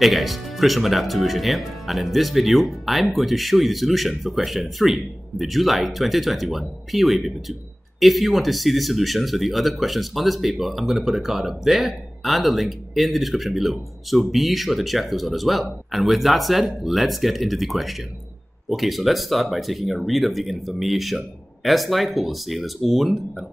Hey guys, Chris from Adapt Tuition here, and in this video, I'm going to show you the solution for question 3, the July 2021 POA Paper 2. If you want to see the solutions for the other questions on this paper, I'm going to put a card up there and a link in the description below, so be sure to check those out as well. And with that said, let's get into the question. Okay, so let's start by taking a read of the information. S-Light Wholesale is owned and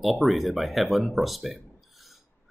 operated by Heaven Prosper.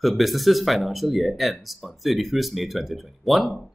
Her business's financial year ends on 31st May 2021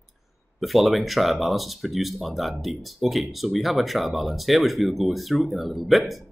the following trial balance is produced on that date. Okay, so we have a trial balance here, which we'll go through in a little bit.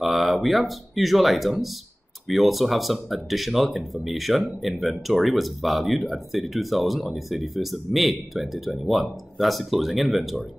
Uh, we have usual items. We also have some additional information. Inventory was valued at 32,000 on the 31st of May 2021. That's the closing inventory.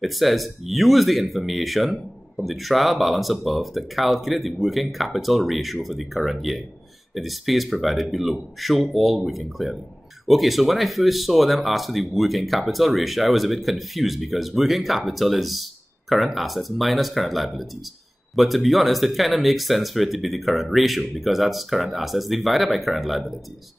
It says use the information from the trial balance above to calculate the working capital ratio for the current year in the space provided below. Show all working clearly. Okay, so when I first saw them ask for the working capital ratio, I was a bit confused because working capital is current assets minus current liabilities. But to be honest, it kind of makes sense for it to be the current ratio because that's current assets divided by current liabilities.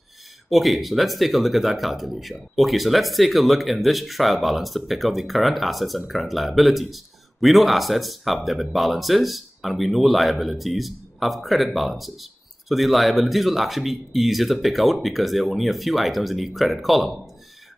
Okay, so let's take a look at that calculation. Okay, so let's take a look in this trial balance to pick up the current assets and current liabilities. We know assets have debit balances and we know liabilities have credit balances. So the liabilities will actually be easier to pick out because there are only a few items in the credit column.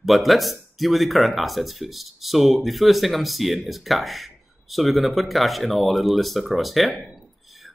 But let's deal with the current assets first. So the first thing I'm seeing is cash. So we're going to put cash in our little list across here.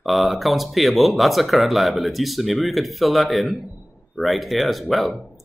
Uh, accounts payable, that's a current liability. So maybe we could fill that in right here as well.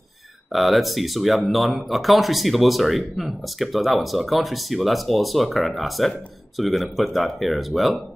Uh, let's see. So we have non account receivable. Sorry, hmm, I skipped out that one. So account receivable, that's also a current asset. So we're going to put that here as well.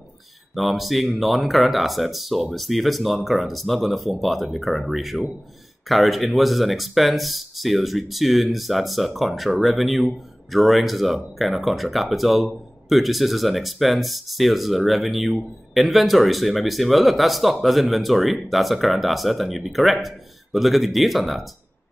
Now I'm seeing non-current assets, so obviously if it's non-current, it's not going to form part of the current ratio. Carriage inwards is an expense, sales returns, that's a contra revenue, drawings is a kind of contra capital, purchases is an expense, sales is a revenue, inventory. So you might be saying, well, look, that's stock, that's inventory, that's a current asset, and you'd be correct. But look at the date on that,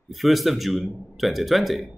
the 1st of June 2020.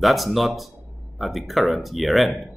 That's not at the current year end.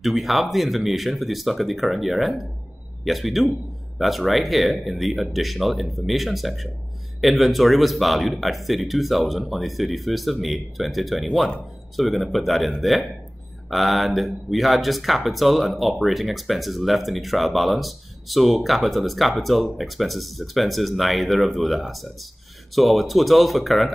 Do we have the information for the stock at the current year end? Yes, we do. That's right here in the additional information section. Inventory was valued at 32,000 on the 31st of May 2021. So we're going to put that in there. And we had just capital and operating expenses left in the trial balance. So capital is capital, expenses is expenses, neither of those are assets. So our total for current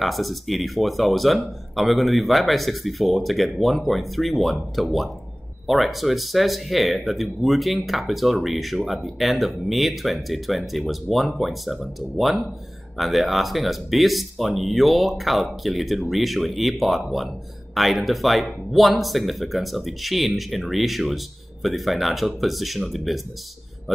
assets is 84,000 and we're going to divide by 64 to get 1.31 to 1. All right, so it says here that the working capital ratio at the end of May 2020 was 1.7 to 1. And they're asking us, based on your calculated ratio in A part 1, identify one significance of the change in ratios for the financial position of the business. Now,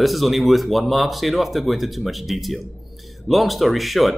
this is only worth one mark, so you don't have to go into too much detail. Long story short,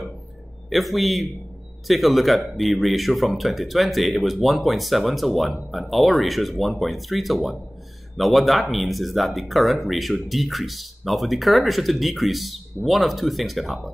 if we take a look at the ratio from 2020, it was 1.7 to 1, and our ratio is 1.3 to 1. Now, what that means is that the current ratio decreased. Now, for the current ratio to decrease, one of two things can happen.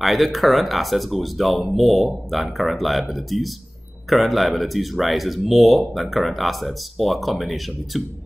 Either current assets goes down more than current liabilities, current liabilities rises more than current assets, or a combination of the two.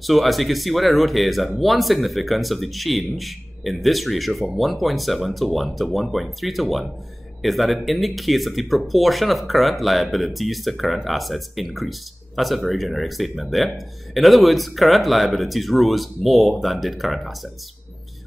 So as you can see, what I wrote here is that one significance of the change in this ratio from 1.7 to 1 to 1.3 to 1 is that it indicates that the proportion of current liabilities to current assets increased. That's a very generic statement there. In other words, current liabilities rose more than did current assets.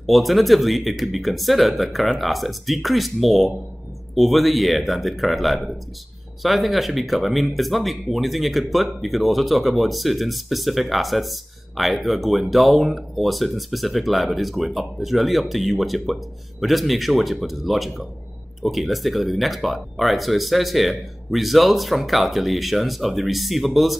Alternatively, it could be considered that current assets decreased more over the year than did current liabilities. So I think that should be covered. I mean, it's not the only thing you could put. You could also talk about certain specific assets either going down or certain specific liabilities going up. It's really up to you what you put. But just make sure what you put is logical. Okay, let's take a look at the next part. All right, so it says here, results from calculations of the receivables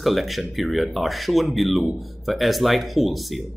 collection period are shown below for S-Light Wholesale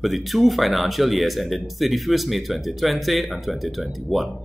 for the two financial years ended 31st May 2020 and 2021.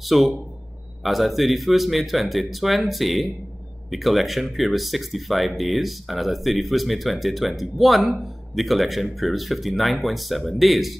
So, as at 31st May 2020, the collection period was 65 days, and as at 31st May 2021, the collection period was 59.7 days.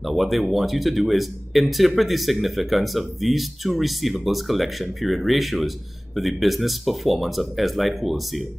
Now, what they want you to do is interpret the significance of these two receivables collection period ratios for the business performance of S-Light Wholesale.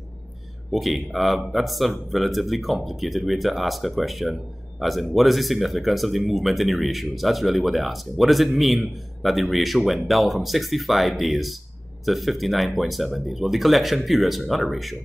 Okay, uh, that's a relatively complicated way to ask a question, as in, what is the significance of the movement in the ratios? That's really what they're asking. What does it mean that the ratio went down from 65 days to 59.7 days. Well, the collection periods are not a ratio.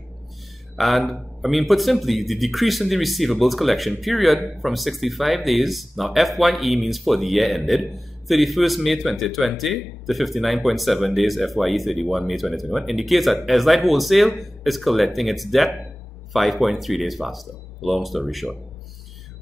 And I mean, put simply, the decrease in the receivables collection period from 65 days, now FYE means for the year ended, 31st May 2020 to 59.7 days FYE 31 May 2021 indicates that Ezlite Wholesale is collecting its debt 5.3 days faster. Long story short.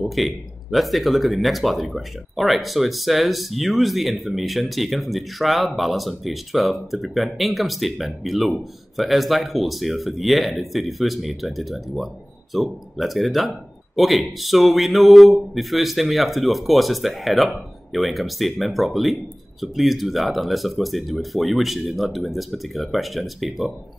Okay, let's take a look at the next part of the question. All right, so it says use the information taken from the trial balance on page 12 to prepare an income statement below for Ezlite Wholesale for the year ended 31st May 2021. So let's get it done. Okay, so we know the first thing we have to do, of course, is to head up your income statement properly. So please do that, unless of course they do it for you, which they did not do in this particular question, this paper.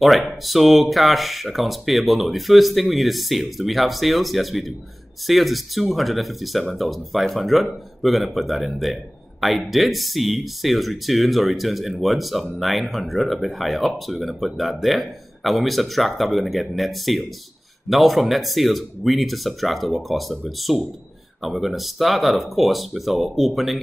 All right, so cash, accounts payable, no. The first thing we need is sales. Do we have sales? Yes, we do. Sales is 257,500. We're going to put that in there. I did see sales returns or returns inwards of 900, a bit higher up. So we're going to put that there. And when we subtract that, we're going to get net sales. Now from net sales, we need to subtract our cost of goods sold. And we're going to start that, of course, with our opening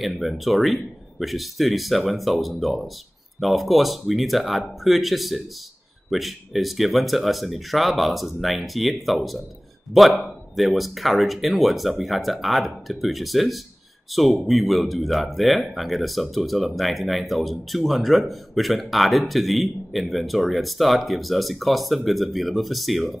inventory, which is $37,000. Now, of course, we need to add purchases, which is given to us in the trial balance as 98,000. But there was carriage inwards that we had to add to purchases. So we will do that there and get a subtotal of 99,200, which when added to the inventory at start gives us the cost of goods available for sale of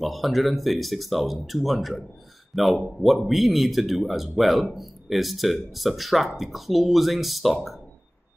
136,200. Now, what we need to do as well is to subtract the closing stock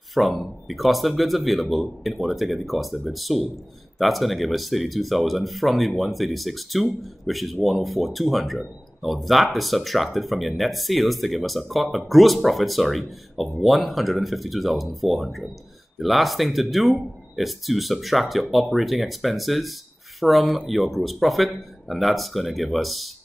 from the cost of goods available in order to get the cost of goods sold. That's going to give us 32,000 from the 136.2, which is 104,200. Now that is subtracted from your net sales to give us a, a gross profit, sorry, of 152,400. The last thing to do is to subtract your operating expenses from your gross profit, and that's going to give us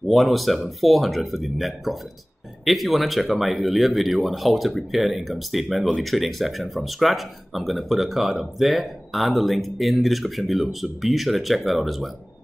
107,400 for the net profit. If you want to check out my earlier video on how to prepare an income statement, well, the trading section from scratch, I'm going to put a card up there and the link in the description below. So be sure to check that out as well.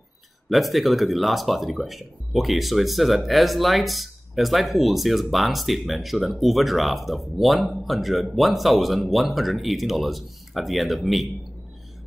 Let's take a look at the last part of the question. Okay, so it says that Ezlite's Ezlite Wholesale's bank statement showed an overdraft of $1,118 at the end of May.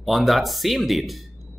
On that same date,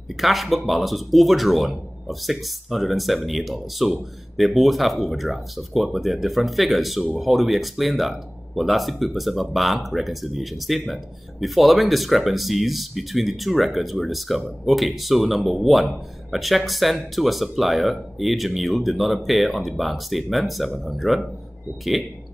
the cash book balance was overdrawn of $678. So they both have overdrafts, of course, but they're different figures. So how do we explain that? Well, that's the purpose of a bank reconciliation statement. The following discrepancies between the two records were discovered. Okay, so number one, a check sent to a supplier, A. Jamil, did not appear on the bank statement, 700. Okay.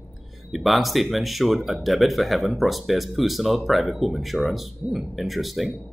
The bank statement showed a debit for Heaven Prosper's personal private home insurance. Hmm, interesting.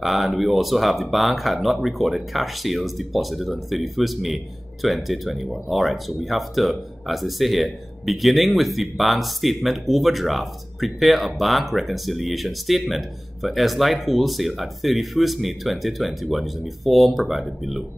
And we also have the bank had not recorded cash sales deposited on 31st May 2021. All right, so we have to, as they say here, beginning with the bank statement overdraft, prepare a bank reconciliation statement for Ezlite Wholesale at 31st May 2021 using the form provided below.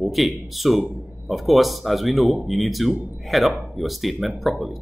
Okay, so of course, as we know, you need to head up your statement properly.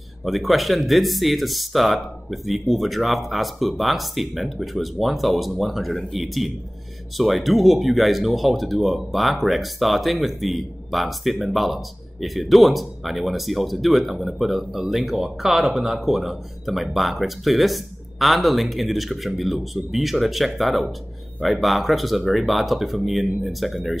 Now the question did say to start with the overdraft as per bank statement, which was 1,118. So I do hope you guys know how to do a bank rec starting with the bank statement balance. If you don't, and you want to see how to do it, I'm going to put a, a link or a card up in that corner to my bank recs playlist and the link in the description below. So be sure to check that out. Right, bank recs was a very bad topic for me in, in secondary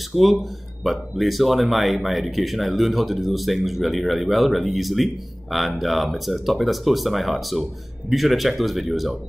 school, but later on in my, my education, I learned how to do those things really, really well, really easily. And um, it's a topic that's close to my heart. So be sure to check those videos out.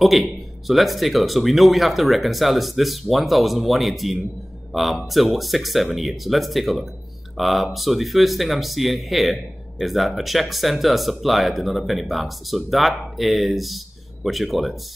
Okay, so let's take a look. So we know we have to reconcile this, this 1,118 um, to 678. So let's take a look. Uh, so the first thing I'm seeing here is that a check sent to a supplier did not have any banks. So that is what you call it.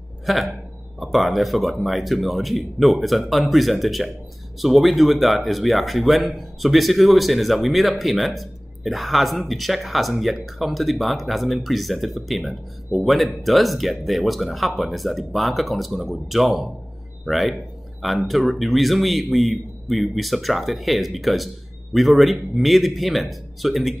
Huh. Apparently I forgot my terminology. No, it's an unpresented check. So what we do with that is we actually, when, so basically what we're saying is that we made a payment, it hasn't, the check hasn't yet come to the bank, it hasn't been presented for payment. But when it does get there, what's going to happen is that the bank account is going to go down, right? And to, the reason we, we, we, we subtract it here is because we've already made the payment. So in the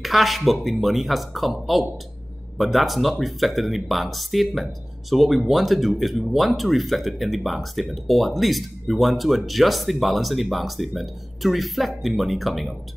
cash book, the money has come out, but that's not reflected in the bank statement. So what we want to do is we want to reflect it in the bank statement, or at least we want to adjust the balance in the bank statement to reflect the money coming out.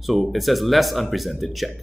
So it says less unpresented check.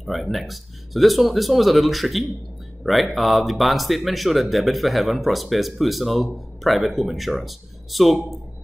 All right, next. So this one, this one was a little tricky, right? Uh, the bank statement showed a debit for Heaven Prosper's personal private home insurance. So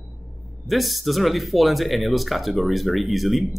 this doesn't really fall into any of those categories very easily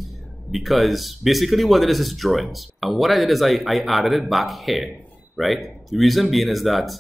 because basically what it is is drawings. And what I did is I, I added it back here, right? The reason being is that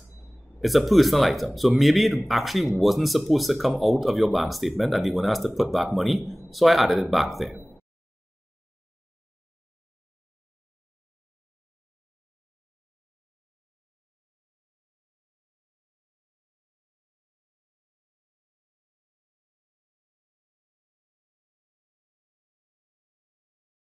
it's a personal item. So maybe it actually wasn't supposed to come out of your bank statement and the owner has to put back money. So I added it back there.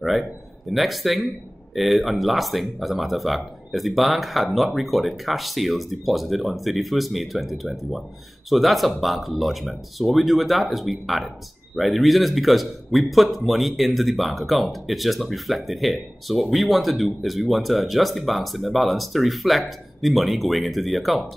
Right? The next thing, is, and last thing, as a matter of fact, is the bank had not recorded cash sales deposited on 31st May 2021. So that's a bank lodgement. So what we do with that is we add it, right? The reason is because we put money into the bank account. It's just not reflected here. So what we want to do is we want to adjust the bank statement balance to reflect the money going into the account.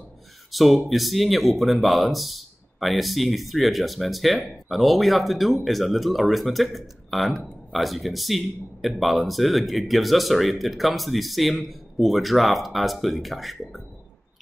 So you're seeing your opening balance and you're seeing the three adjustments here. And all we have to do is a little arithmetic and as you can see, it balances, it gives us, sorry, it, it comes to the same overdraft as per the cash book.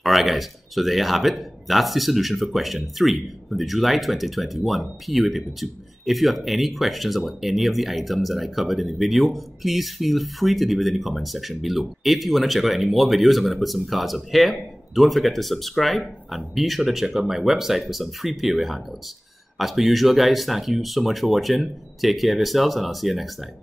All right, guys, so there you have it. That's the solution for question three from the July 2021 POA paper two. If you have any questions about any of the items that I covered in the video, please feel free to leave it in the comment section below. If you want to check out any more videos, I'm going to put some cards up here. Don't forget to subscribe and be sure to check out my website for some free POA handouts. As per usual, guys, thank you so much for watching. Take care of yourselves, and I'll see you next time.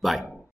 Bye.